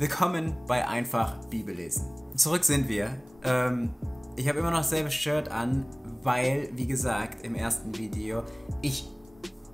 Willkommen bei Einfach Bibellesen. Zurück sind wir. Ähm, ich habe immer noch dasselbe Shirt an, weil, wie gesagt, im ersten Video, ich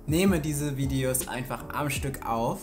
nehme diese Videos einfach am Stück auf.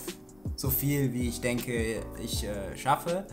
So viel, wie ich denke, ich äh, schaffe.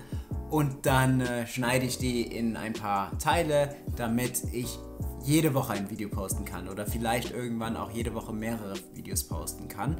Und dann äh, schneide ich die in ein paar Teile, damit ich jede Woche ein Video posten kann oder vielleicht irgendwann auch jede Woche mehrere Videos posten kann.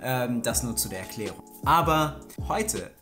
Ähm, das nur zu der Erklärung. Aber heute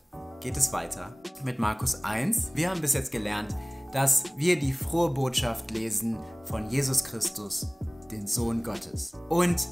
geht es weiter mit Markus 1. Wir haben bis jetzt gelernt, dass wir die frohe Botschaft lesen von Jesus Christus, den Sohn Gottes. Und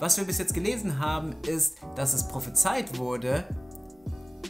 was wir bis jetzt gelesen haben, ist, dass es prophezeit wurde,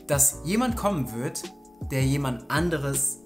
dass jemand kommen wird, der jemand anderes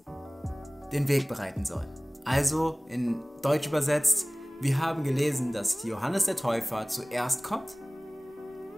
den Weg bereiten soll. Also in Deutsch übersetzt, wir haben gelesen, dass Johannes der Täufer zuerst kommt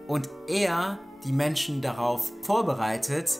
und er die Menschen darauf vorbereitet,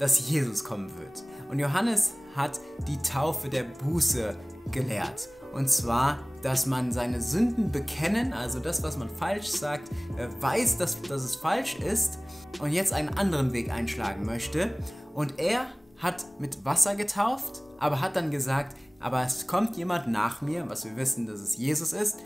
dass Jesus kommen wird. Und Johannes hat die Taufe der Buße gelehrt. Und zwar, dass man seine Sünden bekennen, also das, was man falsch sagt, äh, weiß, dass, dass es falsch ist und jetzt einen anderen Weg einschlagen möchte. Und er hat mit Wasser getauft, aber hat dann gesagt, aber es kommt jemand nach mir, was wir wissen, dass es Jesus ist,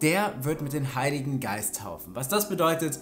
der wird mit dem Heiligen Geist taufen. Was das bedeutet,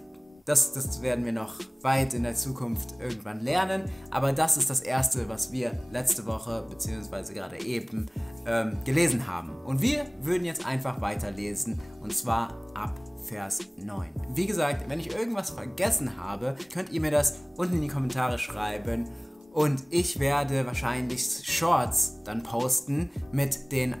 das, das werden wir noch weit in der Zukunft irgendwann lernen. Aber das ist das Erste, was wir letzte Woche, beziehungsweise gerade eben, ähm, gelesen haben. Und wir würden jetzt einfach weiterlesen, und zwar ab Vers 9. Wie gesagt, wenn ich irgendwas vergessen habe, könnt ihr mir das unten in die Kommentare schreiben und ich werde wahrscheinlich Shorts dann posten mit den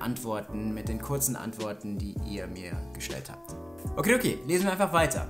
Antworten, mit den kurzen Antworten, die ihr mir gestellt habt. Okay, okay, lesen wir einfach weiter.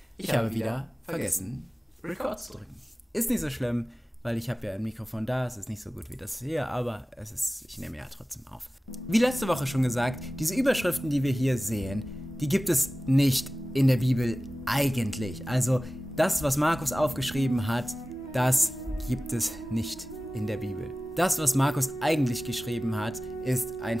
Ich, habe wieder vergessen, Record zu drücken. Ist nicht so schlimm, weil ich habe ja ein Mikrofon da, es ist nicht so gut wie das hier, aber es ist, ich nehme ja trotzdem auf. Wie letzte Woche schon gesagt, diese Überschriften, die wir hier sehen, die gibt es nicht in der Bibel eigentlich. Also das, was Markus aufgeschrieben hat, das gibt es nicht in der Bibel. Das, was Markus eigentlich geschrieben hat, ist ein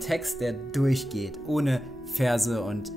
Text, der durchgeht, ohne Verse und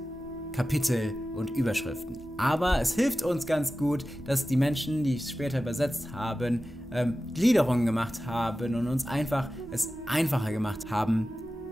Kapitel und Überschriften. Aber es hilft uns ganz gut, dass die Menschen, die es später übersetzt haben, ähm, Gliederungen gemacht haben und uns einfach es einfacher gemacht haben,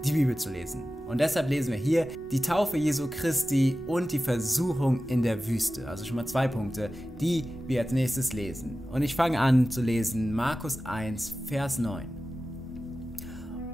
die Bibel zu lesen. Und deshalb lesen wir hier die Taufe Jesu Christi und die Versuchung in der Wüste. Also schon mal zwei Punkte, die wir als nächstes lesen. Und ich fange an zu lesen Markus 1, Vers 9.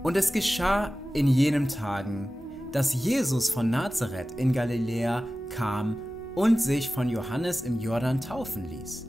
Und es geschah in jenen Tagen, dass Jesus von Nazareth in Galiläa kam und sich von Johannes im Jordan taufen ließ.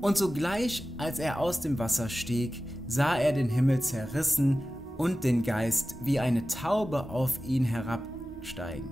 Und sogleich, als er aus dem Wasser stieg, sah er den Himmel zerrissen und den Geist wie eine Taube auf ihn herabsteigen.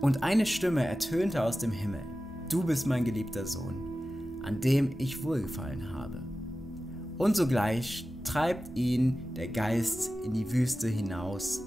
Und eine Stimme ertönte aus dem Himmel, Du bist mein geliebter Sohn, an dem ich wohlgefallen habe. Und sogleich treibt ihn der Geist in die Wüste hinaus,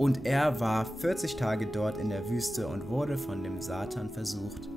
und er war 40 Tage dort in der Wüste und wurde von dem Satan versucht.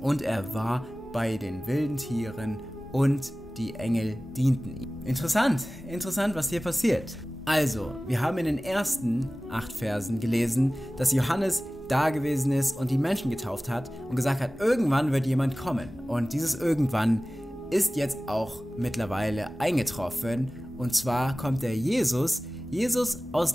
Und er war bei den wilden Tieren und die Engel dienten ihm. Interessant, interessant, was hier passiert. Also, wir haben in den ersten acht Versen gelesen, dass Johannes da gewesen ist und die Menschen getauft hat und gesagt hat, irgendwann wird jemand kommen. Und dieses irgendwann ist jetzt auch mittlerweile eingetroffen. Und zwar kommt der Jesus, Jesus aus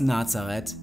Nazareth,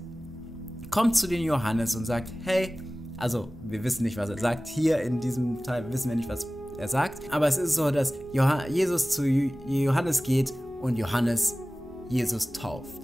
kommt zu den Johannes und sagt, hey, also wir wissen nicht, was er sagt. Hier in diesem Teil wissen wir nicht, was er sagt. Aber es ist so, dass Jesus zu Johannes geht und Johannes Jesus tauft.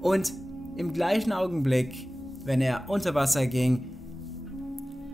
Und im gleichen Augenblick, wenn er unter Wasser ging,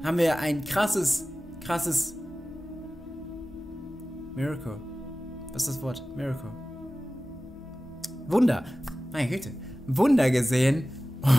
haben wir ein krasses, krasses Miracle. Was ist das Wort? Miracle. Wunder. Meine Güte. Wunder gesehen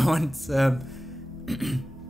und äh,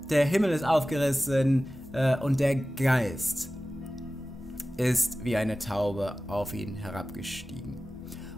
der Himmel ist aufgerissen äh, und der Geist ist wie eine Taube auf ihn herabgestiegen.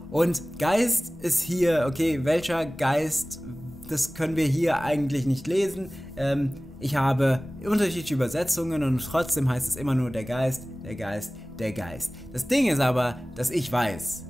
Und Geist ist hier, okay, welcher Geist, das können wir hier eigentlich nicht lesen. Ähm, ich habe unterschiedliche Übersetzungen und trotzdem heißt es immer nur der Geist, der Geist, der Geist. Das Ding ist aber, dass ich weiß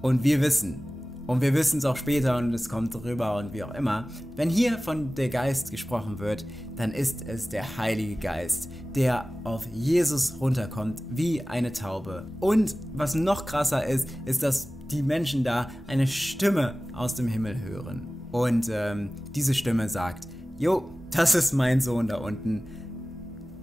und wir wissen und wir wissen es auch später und es kommt rüber und wie auch immer, wenn hier von der Geist gesprochen wird, dann ist es der Heilige Geist, der auf Jesus runterkommt wie eine Taube. Und was noch krasser ist, ist, dass die Menschen da eine Stimme aus dem Himmel hören. Und ähm, diese Stimme sagt, Jo, das ist mein Sohn da unten.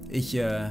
Ich äh,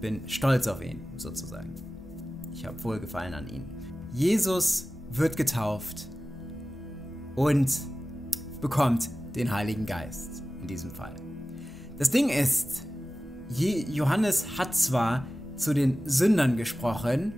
bin stolz auf ihn, sozusagen. Ich habe Wohlgefallen an ihn. Jesus wird getauft und bekommt den Heiligen Geist in diesem Fall. Das Ding ist, Johannes hat zwar zu den Sündern gesprochen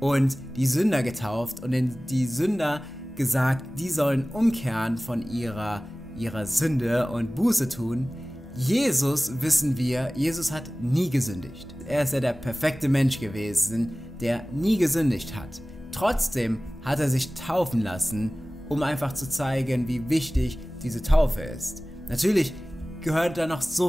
und die Sünder getauft und die Sünder gesagt, die sollen umkehren von ihrer, ihrer Sünde und Buße tun. Jesus wissen wir, Jesus hat nie gesündigt. Er ist ja der perfekte Mensch gewesen, der nie gesündigt hat. Trotzdem hat er sich taufen lassen um einfach zu zeigen, wie wichtig diese Taufe ist. Natürlich gehört da noch so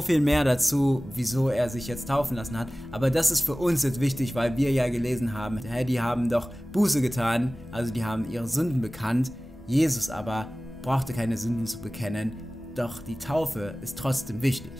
viel mehr dazu, wieso er sich jetzt taufen lassen hat. Aber das ist für uns jetzt wichtig, weil wir ja gelesen haben, hey, die haben doch Buße getan, also die haben ihre Sünden bekannt. Jesus aber brauchte keine Sünden zu bekennen, doch die Taufe ist trotzdem wichtig.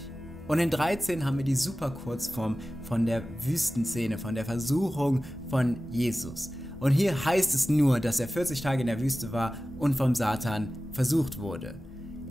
Und in 13 haben wir die super Kurzform von der Wüstenszene, von der Versuchung von Jesus. Und hier heißt es nur, dass er 40 Tage in der Wüste war und vom Satan versucht wurde.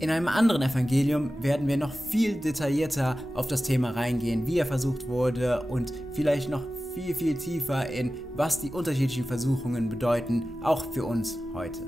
In einem anderen Evangelium werden wir noch viel detaillierter auf das Thema reingehen, wie er versucht wurde und vielleicht noch viel, viel tiefer in, was die unterschiedlichen Versuchungen bedeuten, auch für uns heute.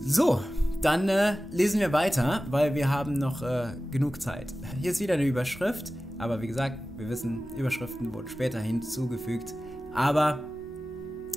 So, dann äh, lesen wir weiter, weil wir haben noch äh, genug Zeit. Hier ist wieder eine Überschrift, aber wie gesagt, wir wissen, Überschriften wurden später hinzugefügt. Aber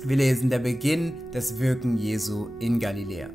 wir lesen der Beginn des Wirken Jesu in Galiläa.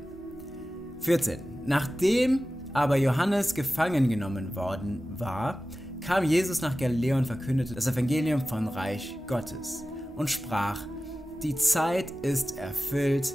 14. Nachdem aber Johannes gefangen genommen worden war, kam Jesus nach Galiläa und verkündete das Evangelium von Reich Gottes und sprach, die Zeit ist erfüllt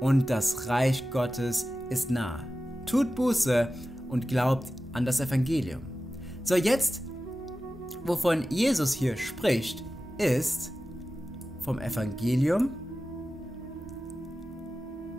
und das Reich Gottes ist nahe. Tut Buße und glaubt an das Evangelium. So jetzt, wovon Jesus hier spricht, ist, vom Evangelium,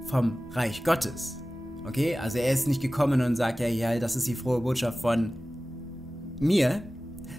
vom Reich Gottes. Okay, also er ist nicht gekommen und sagt, ja, ja, das ist die frohe Botschaft von mir,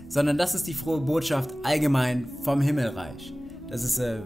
sondern das ist die frohe Botschaft allgemein vom Himmelreich. Das ist äh,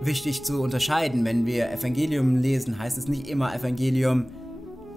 wichtig zu unterscheiden. Wenn wir Evangelium lesen, heißt es nicht immer Evangelium,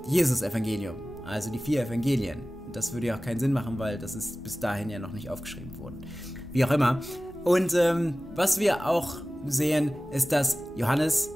Jesus Evangelium, also die vier Evangelien. Das würde ja auch keinen Sinn machen, weil das ist bis dahin ja noch nicht aufgeschrieben worden. Wie auch immer. Und ähm, was wir auch sehen, ist, dass Johannes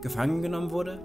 gefangen genommen wurde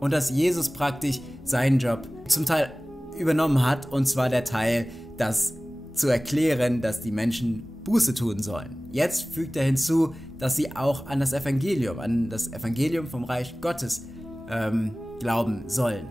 und dass Jesus praktisch seinen Job zum Teil übernommen hat, und zwar der Teil, das zu erklären, dass die Menschen Buße tun sollen. Jetzt fügt er hinzu, dass sie auch an das Evangelium, an das Evangelium vom Reich Gottes ähm, glauben sollen.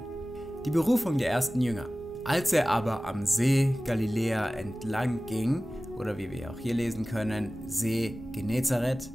Die Berufung der ersten Jünger. Als er aber am See Galiläa entlang ging, oder wie wir auch hier lesen können, See Genezareth,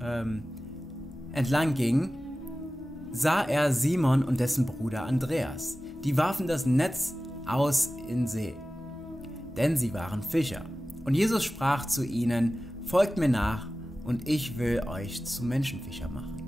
ähm, entlang ging, sah er Simon und dessen Bruder Andreas. Die warfen das Netz aus in See, denn sie waren Fischer. Und Jesus sprach zu ihnen, Folgt mir nach, und ich will euch zu Menschenfischer machen.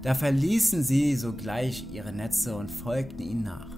Da verließen sie sogleich ihre Netze und folgten ihm nach.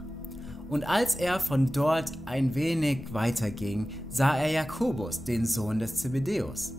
Und als er von dort ein wenig weiterging, sah er Jakobus, den Sohn des Zebedäus,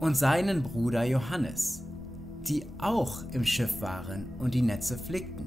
und seinen Bruder Johannes, die auch im Schiff waren und die Netze flickten.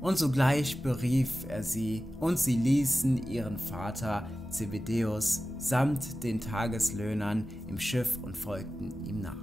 Und sogleich berief er sie, und sie ließen ihren Vater Zebedäus samt den Tageslöhnern im Schiff und folgten ihm nach.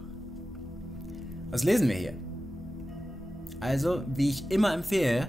Was lesen wir hier? Also, wie ich immer empfehle,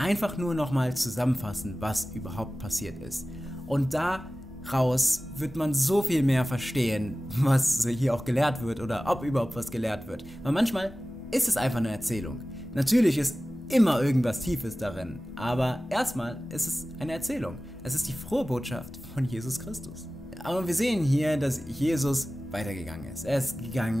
einfach nur nochmal zusammenfassen, was überhaupt passiert ist. Und daraus wird man so viel mehr verstehen, was hier auch gelehrt wird oder ob überhaupt was gelehrt wird. Weil manchmal ist es einfach eine Erzählung. Natürlich ist immer irgendwas Tiefes darin, aber erstmal ist es eine Erzählung. Es ist die frohe Botschaft von Jesus Christus. Aber wir sehen hier, dass Jesus weitergegangen ist. Er ist gegangen.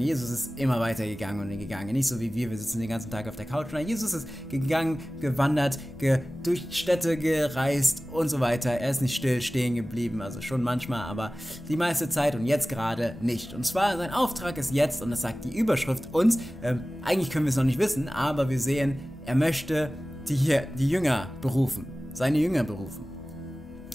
Jesus ist immer weitergegangen und gegangen. Nicht so wie wir, wir sitzen den ganzen Tag auf der Couch. Nein, Jesus ist gegangen, gewandert, ge durch Städte gereist und so weiter. Er ist nicht still stehen geblieben, also schon manchmal, aber die meiste Zeit und jetzt gerade nicht. Und zwar sein Auftrag ist jetzt, und das sagt die Überschrift uns, ähm, eigentlich können wir es noch nicht wissen, aber wir sehen, er möchte die, die Jünger berufen, seine Jünger berufen.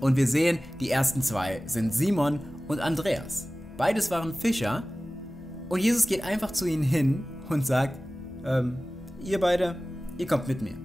Und wir sehen, die ersten zwei sind Simon und Andreas. Beides waren Fischer. Und Jesus geht einfach zu ihnen hin und sagt, ähm, ihr beide, ihr kommt mit mir.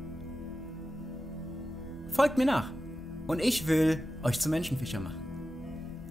Folgt mir nach. Und ich will euch zu Menschenfischer machen.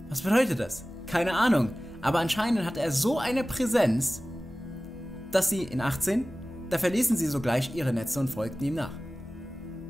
Was bedeutet das? Keine Ahnung. Aber anscheinend hat er so eine Präsenz, dass sie in 18, da verließen sie sogleich ihre Netze und folgten ihm nach.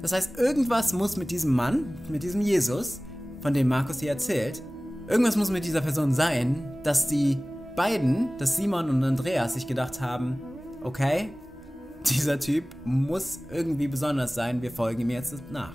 Das heißt, irgendwas muss mit diesem Mann, mit diesem Jesus, von dem Markus hier erzählt, irgendwas muss mit dieser Person sein, dass die beiden, dass Simon und Andreas sich gedacht haben, okay, dieser Typ muss irgendwie besonders sein, wir folgen ihm jetzt nach.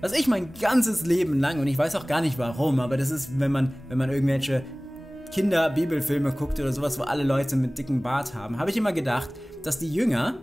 Was ich mein ganzes Leben lang, und ich weiß auch gar nicht warum, aber das ist, wenn man, wenn man irgendwelche Kinder-Bibelfilme guckt oder sowas, wo alle Leute mit dicken Bart haben, habe ich immer gedacht, dass die Jünger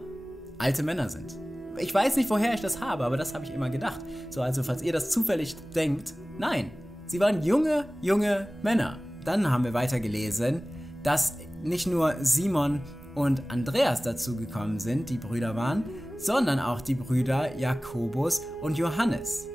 alte Männer sind. Ich weiß nicht, woher ich das habe, aber das habe ich immer gedacht. So, also falls ihr das zufällig denkt, nein, sie waren junge, junge Männer. Dann haben wir weiter gelesen, dass nicht nur Simon und Andreas dazu gekommen sind, die Brüder waren, sondern auch die Brüder Jakobus und Johannes.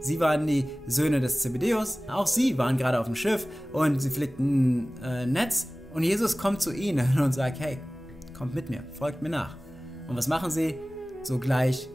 Sie waren die Söhne des Zebedeus, auch sie waren gerade auf dem Schiff und sie flickten äh, Netz und Jesus kommt zu ihnen und sagt, hey, kommt mit mir, folgt mir nach. Und was machen sie? Sogleich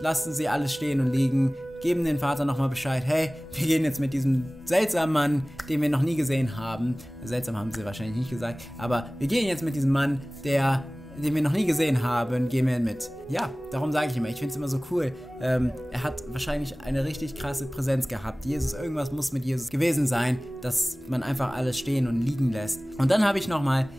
lassen sie alles stehen und liegen, geben den Vater nochmal Bescheid, hey, wir gehen jetzt mit diesem seltsamen Mann, den wir noch nie gesehen haben, seltsam haben sie wahrscheinlich nicht gesagt, aber wir gehen jetzt mit diesem Mann, der den wir noch nie gesehen haben, gehen wir mit. Ja, darum sage ich immer, ich finde es immer so cool. Ähm, er hat wahrscheinlich eine richtig krasse Präsenz gehabt. Jesus, irgendwas muss mit Jesus gewesen sein, dass man einfach alles stehen und liegen lässt. Und dann habe ich nochmal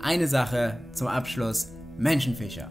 eine Sache zum Abschluss: Menschenfischer.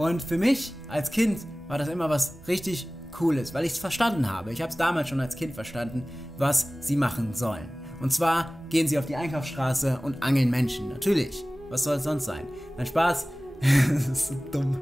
Und für mich als Kind war das immer was richtig Cooles, weil ich es verstanden habe. Ich habe es damals schon als Kind verstanden, was sie machen sollen. Und zwar gehen sie auf die Einkaufsstraße und angeln Menschen. Natürlich. Was soll es sonst sein? Mein Spaß, das ist so dumm.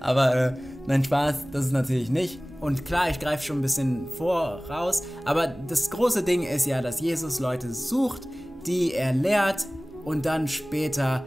Aber äh, nein, Spaß, das ist natürlich nicht. Und klar, ich greife schon ein bisschen voraus. Aber das große Ding ist ja, dass Jesus Leute sucht, die er lehrt und dann später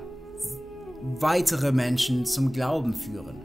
weitere Menschen zum Glauben führen.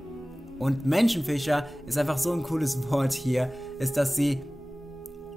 Und Menschenfischer ist einfach so ein cooles Wort hier, ist, dass sie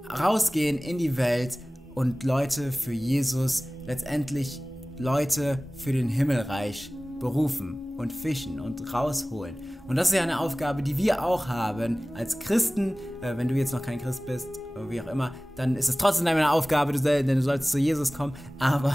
rausgehen in die Welt und Leute für Jesus, letztendlich Leute für den Himmelreich berufen und fischen und rausholen. Und das ist ja eine Aufgabe, die wir auch haben als Christen. Äh, wenn du jetzt noch kein Christ bist, wie auch immer, dann ist es trotzdem deine Aufgabe, denn du sollst zu Jesus kommen. Aber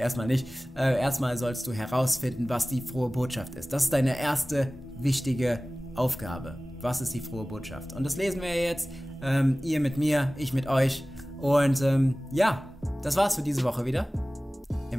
erstmal nicht. Äh, erstmal sollst du herausfinden, was die frohe Botschaft ist. Das ist deine erste wichtige Aufgabe. Was ist die frohe Botschaft? Und das lesen wir jetzt. Ähm, ihr mit mir, ich mit euch. Und ähm, ja, das war's für diese Woche wieder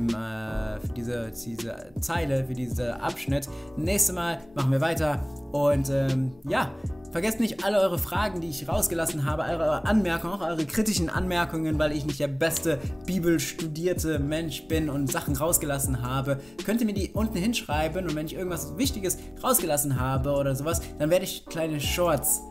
im, äh, für diese, diese Zeile, für diesen Abschnitt. Nächstes Mal machen wir weiter. Und ähm, ja, vergesst nicht alle eure Fragen, die ich rausgelassen habe, eure Anmerkungen, auch eure kritischen Anmerkungen, weil ich nicht der beste Bibelstudierte Mensch bin und Sachen rausgelassen habe. Könnt ihr mir die unten hinschreiben und wenn ich irgendwas Wichtiges rausgelassen habe oder sowas, dann werde ich kleine Shorts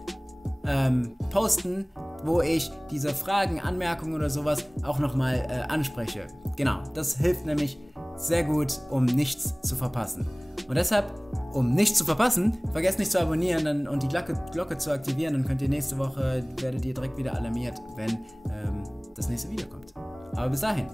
ähm, posten, wo ich diese Fragen, Anmerkungen oder sowas auch nochmal äh, anspreche. Genau, das hilft nämlich sehr gut, um nichts zu verpassen. Und deshalb, um nichts zu verpassen, vergesst nicht zu abonnieren dann, und die Glocke, Glocke, zu aktivieren. Dann könnt ihr nächste Woche, werdet ihr direkt wieder alarmiert, wenn ähm, das nächste Video kommt. Aber bis dahin,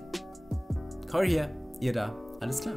Corey hier, ihr da, alles klar.